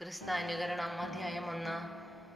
ക്രിസ്താനുകരണം അധ്യായം ഒന്ന്.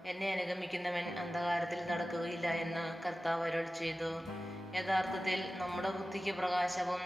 എന്നെ അനുഗമിക്കുന്നവൻ അന്ധകാരത്തിൽ നടക്കുകയില്ല എന്ന് കർത്താവ് അരുൾ ചെയ്തു. യഥാർത്ഥത്തിൽ നമ്മുടെ ബുദ്ധിക്ക് പ്രകാശവും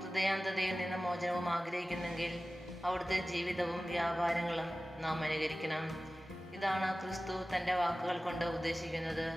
ഹൃദയാന്തതയിൽ നിന്ന് മോചനവും ആഗ്രഹിക്കുന്നെങ്കിൽ അവിടുത്തെ ജീവിതവും വ്യാപാരങ്ങളും നാം അനുകരിക്കണം. ഇതാണ് ക്രിസ്തു തന്റെ വാക്കുകൾ കൊണ്ട് ഉദ്ദേശിക്കുന്നത്.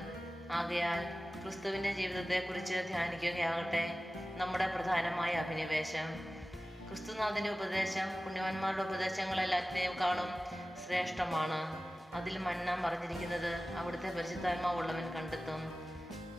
ആകയാൽ ക്രിസ്തുവിന്റെ ജീവിതത്തെക്കുറിച്ച് ധ്യാനിക്കുകയാകട്ടെ നമ്മുടെ പ്രധാനമായ അഭിനിവേശം. ക്രിസ്തുനാഥന്റെ ഉപദേശം പുണ്യവാന്മാരുടെ ഉപദേശങ്ങളെല്ലാത്തിനെയും കാണും ശ്രേഷ്ഠമാണ്. അതിൽ മന്നാം പറഞ്ഞിരിക്കുന്നത് അവിടുത്തെ പരിശുദ്ധാത്മാവുള്ളവൻ കണ്ടെത്തും.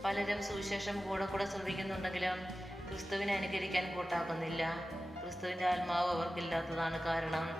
പലരും സുവിശേഷം കൂടെ കൂടെ ശ്രമിക്കുന്നുണ്ടെങ്കിലും ക്രിസ്തുവിനെ അനുകരിക്കാൻ കൂട്ടാക്കുന്നില്ല. ക്രിസ്തുവിന്റെ ആത്മാവ് അവർക്കില്ലാത്തതാണ് കാരണം.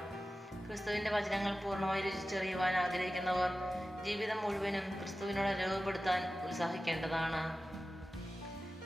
ക്രിസ്തുവിന്റെ വചനങ്ങൾ പൂർണമായി രുചിച്ചറിയുവാൻ ആഗ്രഹിക്കുന്നവർ ജീവിതം മുഴുവനും ക്രിസ്തുവിനോട് രൂപപ്പെടുത്താൻ ഉത്സാഹിക്കേണ്ടതാണ്.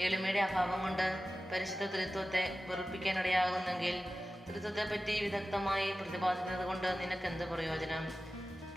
എളിമയുടെ അഭാവം കൊണ്ട് പരിശുദ്ധ തൃത്വത്തെ വെറുപ്പിക്കാനിടയാകുന്നെങ്കിൽ ത്രിത്വത്തെപ്പറ്റി വിദഗ്ധമായി പ്രതിപാദിക്കുന്നത് കൊണ്ട് നിനക്ക് എന്ത് പ്രയോജനം?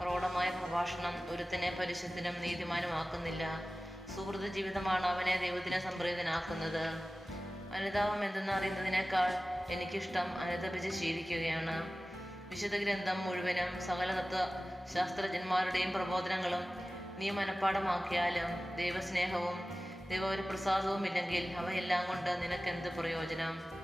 പ്രൗഢമായ പ്രഭാഷണം ഒരുത്തിനെ പരിശുദ്ധനും നീതിമാനുമാക്കുന്നില്ല. സുഹൃത്ത് ജീവിതമാണ് അവനെ ദൈവത്തിനെ സംപ്രീതനാക്കുന്നത്. അനുതാപം എന്തെന്ന് അറിയുന്നതിനേക്കാൾ എനിക്കിഷ്ടം അനുതപിച്ച് ശീലിക്കുകയാണ്. വിശുദ്ധ ഗ്രന്ഥം മുഴുവനും സകല തത്വ ശാസ്ത്രജ്ഞന്മാരുടെയും പ്രബോധനങ്ങളും നീ മനഃപ്പാടമാക്കിയാലും ദൈവസ്നേഹവും പ്രസാദവും ഇല്ലെങ്കിൽ അവയെല്ലാം കൊണ്ട് നിനക്കെന്ത് പ്രയോജനം?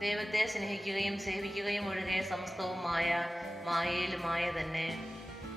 ദൈവത്തെ സ്നേഹിക്കുകയും സേവിക്കുകയും ഒഴികെ സമസ്തവും മായ മായയിലുമായ തന്നെ.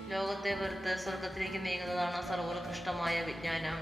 ലോകത്തെ വെറുത്ത് സ്വർഗത്തിലേക്ക് നീങ്ങുന്നതാണ് സർവോത്കൃഷ്ടമായ വിജ്ഞാനം.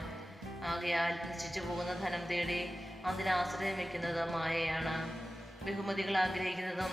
ആകയാൽ നശിച്ചു പോകുന്ന ധനം തേടി അതിൽ ആശ്രയം വയ്ക്കുന്നത് മായയാണ്. ബഹുമതികൾ ആഗ്രഹിക്കുന്നതും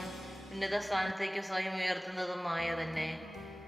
ഉന്നത സ്ഥാനത്തേക്ക് സ്വയം ഉയർത്തുന്നതും മായ തന്നെ.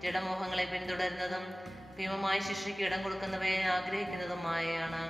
ജഡമോഹങ്ങളെ പിന്തുടരുന്നതും ഭീമമായ ശിക്ഷയ്ക്ക് ഇടം കൊടുക്കുന്നവയെ ആഗ്രഹിക്കുന്നതും മായയാണ്.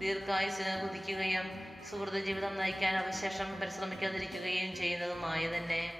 ദീർഘായുസിന് കുതിക്കുകയും സുഹൃത്ത് ജീവിതം നയിക്കാൻ അവശേഷം പരിശ്രമിക്കാതിരിക്കുകയും ചെയ്യുന്നതുമായ തന്നെ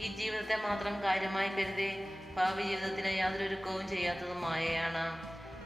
ഈ ജീവിതത്തെ മാത്രം കാര്യമായി കരുതി ഭാവി ജീവിതത്തിന് യാതൊരു ഒരുക്കവും ചെയ്യാത്തതുമായാണ്.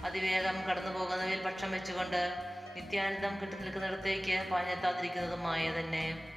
അതിവേഗം കടന്നു പോകുന്നതിൽ പക്ഷം വെച്ചുകൊണ്ട് നിത്യാനന്ദം കിട്ടി നിൽക്കുന്നിടത്തേക്ക് പാഞ്ഞെത്താതിരിക്കുന്നതുമായ തന്നെ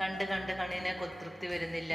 കണ്ട് കണ്ട് കണ്ണിന് തൃപ്തി വരുന്നില്ല.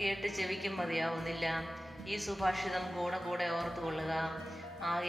കേട്ട് ചെവിക്കും മതിയാവുന്നില്ല. ഈ സുഭാഷിതം കൂടെ കൂടെ ഓർത്തുകൊള്ളുക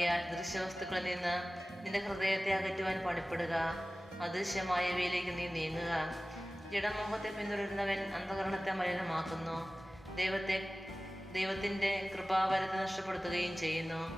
ആകയാൽ ദൃശ്യവസ്തുക്കളിൽ നിന്ന് നിന്റെ ഹൃദയത്തെ അകറ്റുവാൻ പണിപ്പെടുക അദൃശ്യമായവയിലേക്ക് നീ നീങ്ങുക. ജഡമോഹത്തെ പിന്തുടരുന്നവൻ അന്ധകരണത്തെ മലിനമാക്കുന്നു. ദൈവത്തെ ദൈവത്തിന്റെ കൃപാവരത്തെ നഷ്ടപ്പെടുത്തുകയും ചെയ്യുന്നു.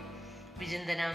വിചിന്തനം.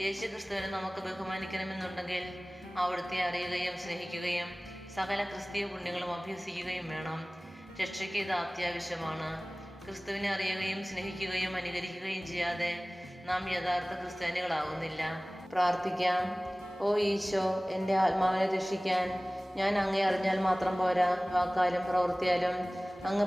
യേശു ക്രിസ്തുവിനെ നമുക്ക് ബഹുമാനിക്കണമെന്നുണ്ടെങ്കിൽ അവിടുത്തെ അറിയുകയും സ്നേഹിക്കുകയും സകല ക്രിസ്തീയ പുണ്യങ്ങളും അഭ്യസിക്കുകയും വേണം. രക്ഷയ്ക്ക് ഇത് അത്യാവശ്യമാണ്. ക്രിസ്തുവിനെ അറിയുകയും സ്നേഹിക്കുകയും അനുകരിക്കുകയും ചെയ്യാതെ നാം യഥാർത്ഥ ക്രിസ്ത്യാനികളാകുന്നില്ല പ്രാർത്ഥിക്കാം. ഓ ഈശോ എന്റെ ആത്മാവിനെ രക്ഷിക്കാൻ ഞാൻ അങ്ങേ അറിഞ്ഞാൽ മാത്രം പോരാ. വാക്കാലും പ്രവൃത്തിയാലും അങ്ങ്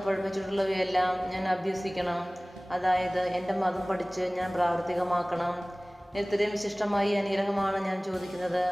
പഠിപ്പിച്ചിട്ടുള്ളവയെല്ലാം ഞാൻ അഭ്യസിക്കണം. അതായത് എന്റെ മതം പഠിച്ച് ഞാൻ പ്രാവർത്തികമാക്കണം. ഇത്രയും വിശിഷ്ടമായി അനുഗ്രഹമാണ് ഞാൻ ചോദിക്കുന്നത്.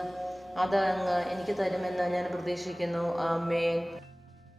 അത് അങ്ങ് എനിക്ക് തരുമെന്ന് ഞാൻ പ്രതീക്ഷിക്കുന്നു. ആമേൻ.